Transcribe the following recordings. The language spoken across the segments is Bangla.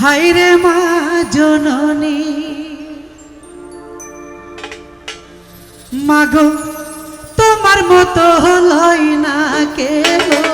হাইরে মা জননী। মাগো তোমার মতো হলাই না কেউ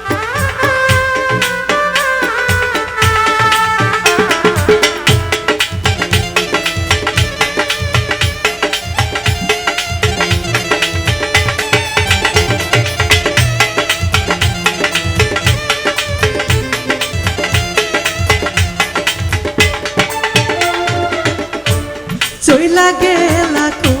লাগে লাকু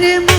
him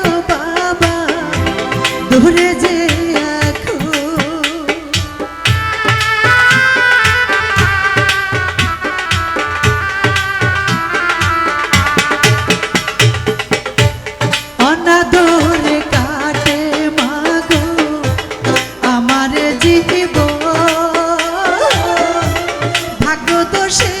দোষে